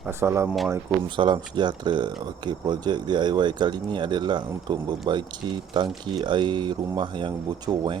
Assalamualaikum, salam sejahtera. Okey, projek DIY kali ini adalah untuk memperbaiki tangki air rumah yang bocor eh.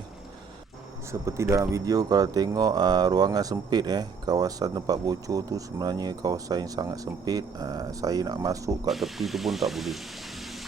Seperti dalam video kalau tengok uh, ruangan sempit eh, kawasan tempat bocor tu sebenarnya kawasan yang sangat sempit. Uh, saya nak masuk kat tepi tu pun tak boleh.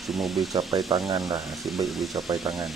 Cuma boleh capai tangan lah, nasib baik boleh capai tangan.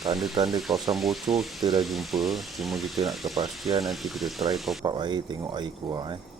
Tanda-tanda kawasan bocor kita dah jumpa, cuma kita nak kepastian nanti kita try top up air tengok air keluar eh.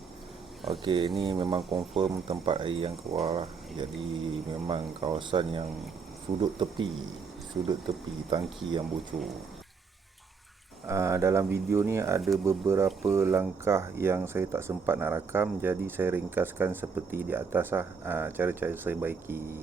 Okey, ini memang confirm tempat air yang keluar lah. Jadi memang kawasan yang sudut tepi, sudut tepi tangki yang bocor. Uh, dalam video ni ada beberapa langkah yang saya tak sempat nak rakam jadi saya ringkaskan seperti di atas lah uh, cara-cara saya baiki.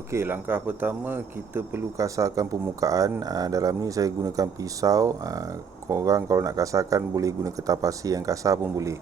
Okey, langkah pertama kita perlu kasarkan permukaan. Uh, dalam ni saya gunakan pisau. Uh, korang kalau nak kasarkan boleh guna kertas pasir yang kasar pun boleh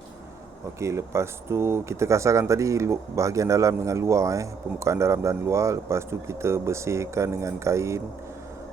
Okey, lepas tu kita kasarkan tadi bahagian dalam dengan luar eh, permukaan dalam dan luar. Lepas tu kita bersihkan dengan kain.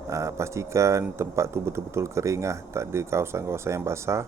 Ha, pastikan tempat tu betul-betul kering ah, tak ada kawasan-kawasan yang basah.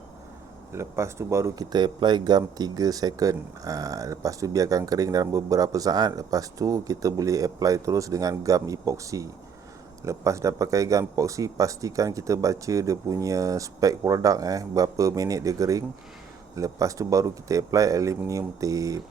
Lepas tu baru kita apply gam 3 second. Ha, lepas tu biarkan kering dalam beberapa saat. Lepas tu kita boleh apply terus dengan gam epoxy. Lepas dah pakai gam epoxy, pastikan kita baca dia punya spek produk eh, berapa minit dia kering. Lepas tu baru kita apply aluminium tape.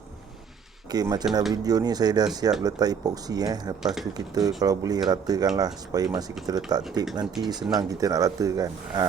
Okey, macam dalam video ni saya dah siap letak epoxy eh. Lepas tu kita kalau boleh ratakanlah supaya masih kita letak tape nanti senang kita nak ratakan. Ha.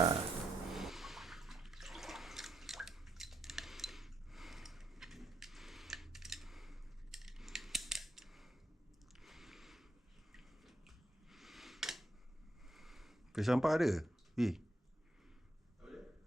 Plastik sampah ada? Bi.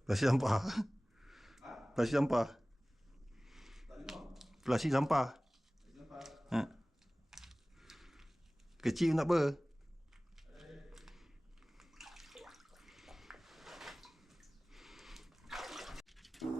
Plastik sampah. Plastik sampah. Plastik sampah. Ha. Kecil nak apa?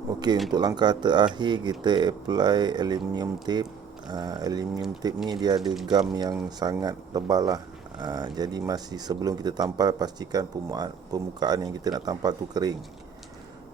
Okey, untuk langkah terakhir kita apply aluminium tape. Uh, aluminium tape ni dia ada gam yang sangat tebal lah. Uh, jadi masih sebelum kita tampal pastikan permukaan, permukaan yang kita nak tampal tu kering.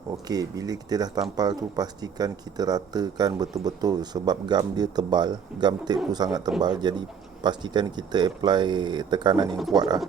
Okey, bila kita dah tampal tu pastikan kita ratakan betul-betul sebab gam dia tebal, gam tape tu sangat tebal jadi pastikan kita apply tekanan yang kuat lah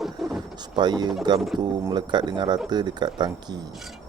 supaya gam tu melekat dengan rata dekat tangki.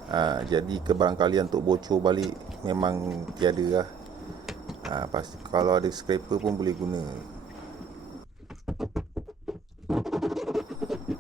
Ha, jadi kebarangkalian untuk bocor balik memang tiada lah. Ha, pasti kalau ada scraper pun boleh guna.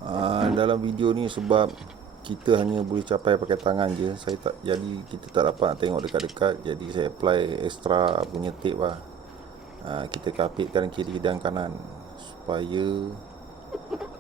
Ha, dalam video ni sebab kita hanya boleh capai pakai tangan je. Saya tak jadi kita tak dapat nak tengok dekat-dekat. Jadi saya apply extra punya tape lah. Ha, kita kapitkan kiri dan kanan supaya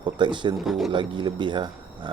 protection tu lagi lebih lah. Ha.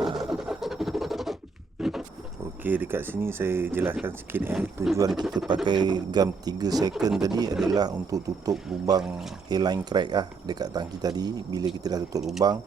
ok dekat sini saya jelaskan sikit eh. tujuan kita pakai gam 3 second tadi adalah untuk tutup lubang hairline crack lah dekat tangki tadi. Bila kita dah tutup lubang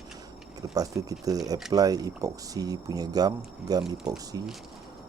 lepas tu kita apply epoxy punya gam gam epoxy.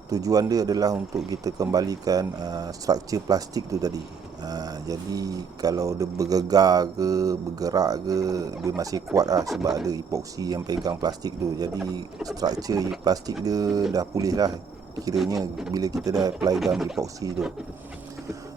Tujuan dia adalah untuk kita kembalikan uh, struktur plastik tu tadi. Uh, jadi kalau dia bergegar ke bergerak ke dia masih kuat lah sebab ada epoxy yang pegang plastik tu. Jadi struktur plastik dia dah pulih lah kiranya bila kita dah apply gam epoxy tu.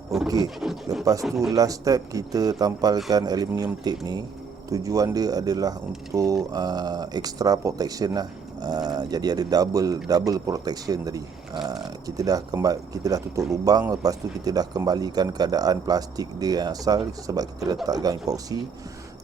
Okey, lepas tu last step kita tampalkan aluminium tape ni tujuan dia adalah untuk uh, extra protection lah. Uh, jadi ada double double protection tadi. Uh, kita dah kembali kita dah tutup lubang lepas tu kita dah kembalikan keadaan plastik dia yang asal sebab kita letak epoxy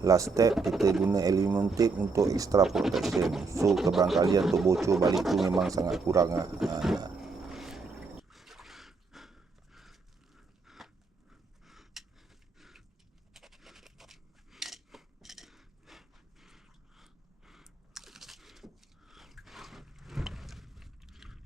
last step kita guna aluminium tape untuk extra protection. So kebarangkalian untuk bocor balik tu memang sangat kurang lah. Uh,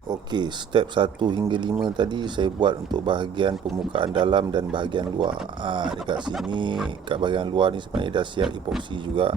Okey, step 1 hingga 5 tadi saya buat untuk bahagian permukaan dalam dan bahagian luar. Ha, dekat sini, kat bahagian luar ni sebenarnya dah siap epoxy juga.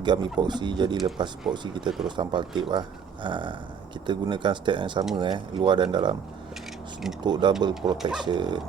Gam epoxy, jadi lepas epoxy kita terus tampal tape lah. Ha, kita gunakan step yang sama eh, luar dan dalam untuk double protection.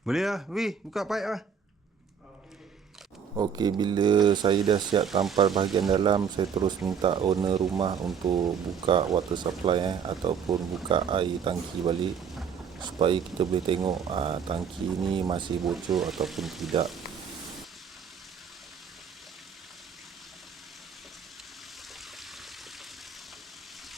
Boleh lah, Wi, buka pipe lah. Okey, bila saya dah siap tampal bahagian dalam, saya terus minta owner rumah untuk buka water supply eh ataupun buka air tangki balik supaya kita boleh tengok aa, tangki ni masih bocor ataupun tidak.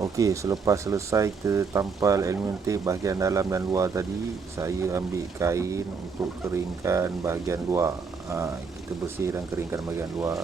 Okey, selepas selesai kita tampal aluminium tape bahagian dalam dan luar tadi, saya ambil kain untuk keringkan bahagian luar. Ha, kita bersih dan keringkan bahagian luar.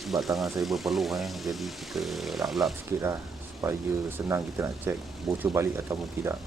Sebab tangan saya berpeluh eh, jadi kita lap-lap sikit lah supaya senang kita nak check bocor balik ataupun tidak.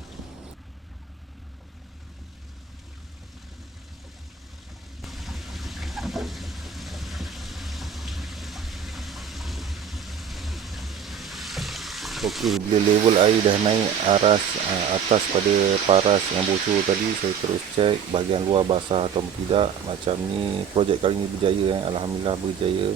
Okey, bila level air dah naik aras atas pada paras yang bocor tadi, saya terus cek bahagian luar basah atau tidak. Macam ni projek kali ni berjaya eh. Alhamdulillah berjaya.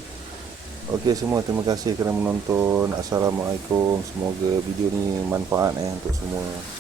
Okey semua, terima kasih kerana menonton. Assalamualaikum. Semoga video ni manfaat eh untuk semua.